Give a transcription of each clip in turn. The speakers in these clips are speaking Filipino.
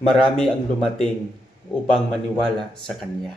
marami ang dumating upang maniwala sa Kanya.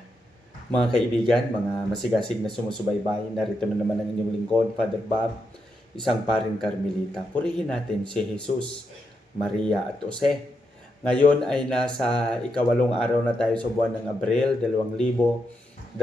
Mga kaibigan, mga masigasig na sumusubaybay, narito na naman ang inyong lingkod, Father Bob, isang paring Carmelita. Purihin natin si Jesus, Maria at Jose. Ngayon ay nasa ikawalong araw na tayo sa buwan ng Abril, 2025,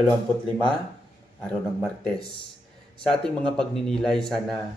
araw ng Martes. Sa ating mga pagninilay, sana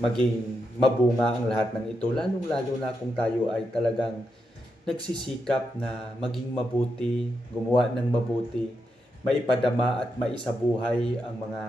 maging mabunga ang lahat ng ito, lalong-lalo na kung tayo ay talagang nagsisikap na maging mabuti, gumawa ng mabuti, maipadama at maisabuhay ang mga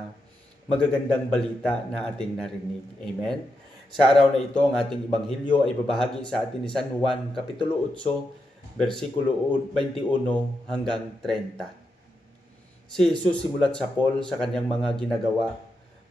magagandang balita na ating narinig. Amen? Sa araw na ito, ang ating Ibanghilyo ay babahagi sa atin ni San Juan, Kapitulo 8, versikulo 21 hanggang 30. Si Jesus simulat sa Paul sa kanyang mga ginagawa.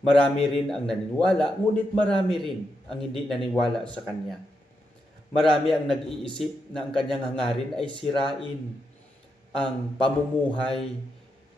Marami rin ang naniniwala, ngunit marami rin ang hindi naniniwala sa kanya. Marami ang nag-iisip na ang kanyang hangarin ay sirain ang pamumuhay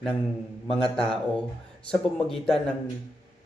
ng mga tao sa pamagitan ng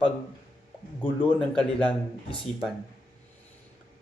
paggulo ng kanilang isipan.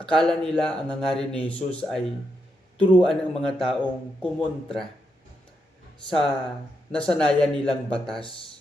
Akala nila ang hangarin ni Jesus ay turuan ang mga taong kumontra sa nasanayan nilang batas.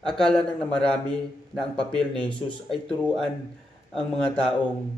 Akala nang na marami na ang papel ni Jesus ay turuan ang mga taong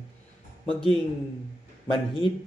maging manhid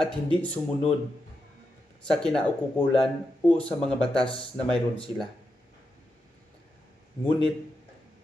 at hindi sumunod sa kinaukukulan o sa mga batas na mayroon sila. Ngunit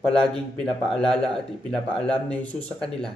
palaging pinapaalala at ipinapaalam ni Jesus sa kanila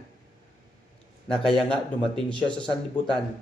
na kaya nga dumating siya sa sanlibutan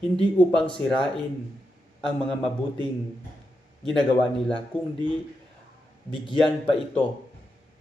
hindi upang sirain ang mga mabuting ginagawa nila, kundi bigyan pa ito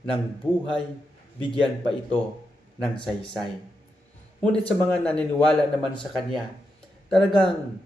ng buhay, bigyan pa ito ng saysay. Ngunit sa mga naniniwala naman sa Kanya, talagang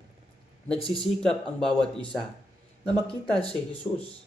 nagsisikap ang bawat isa na makita si Jesus.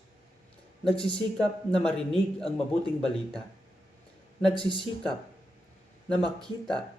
Nagsisikap na marinig ang mabuting balita. Nagsisikap na makita,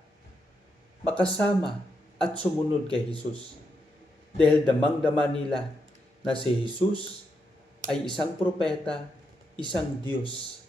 makasama at sumunod kay Jesus. Dahil damang-dama nila na si Jesus ay isang propeta, isang Diyos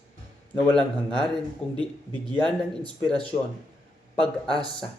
na walang hangarin kundi bigyan ng inspirasyon, pag-asa,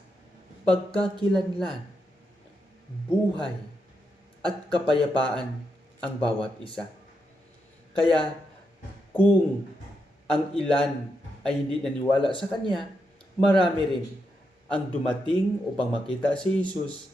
pagkakilanlan, buhay, at kapayapaan ang bawat isa. Kaya kung ang ilan ay hindi naniwala sa Kanya, marami rin ang dumating upang makita si Jesus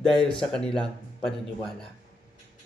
dahil sa kanilang paniniwala.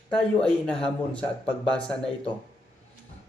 Tayo ay hinahamon sa pagbasa na ito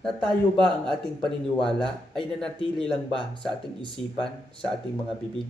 na tayo ba ang ating paniniwala ay nanatili lang ba sa ating isipan, sa ating mga bibig?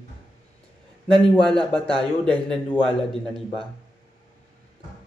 Naniwala ba tayo dahil naniwala din ng iba?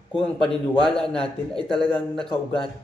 Kung ang paniniwala natin ay talagang nakaugat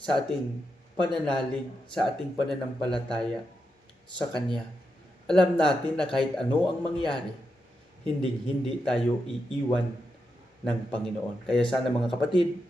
sa ating pananalig, sa ating pananampalataya sa Kanya, alam natin na kahit ano ang mangyari, hindi hindi tayo iiwan ng Panginoon. Kaya sana mga kapatid,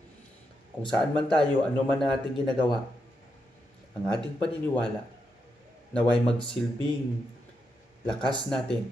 kung saan man tayo, ano man ang ating ginagawa, ang ating paniniwala, naway magsilbing lakas natin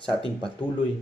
sa ating patuloy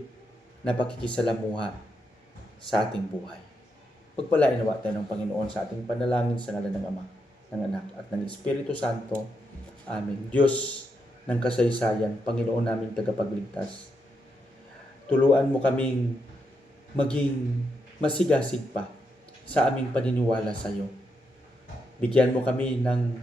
na pakikisalamuha sa ating buhay. Pagpalain nawa tayo ng Panginoon sa ating panalangin sa ngalan ng Ama, ng Anak, at ng Espiritu Santo. Amen. Diyos ng kasaysayan, Panginoon naming tagapagligtas, tuluan mo kaming maging masigasig pa sa aming paniniwala sa iyo. Bigyan mo kami ng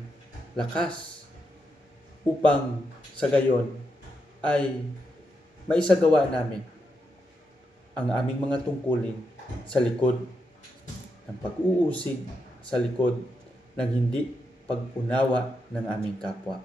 lakas upang sa gayon ay maisagawa namin ang aming mga tungkulin sa likod ng pag-uusig, sa likod ng hindi pag-unawa ng aming kapwa.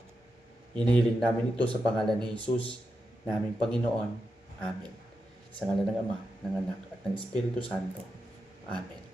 Hinihiling namin ito sa pangalan ni Jesus, naming Panginoon. Amen. Sa ngalan ng Ama, ng Anak, at ng Espiritu Santo. Amen.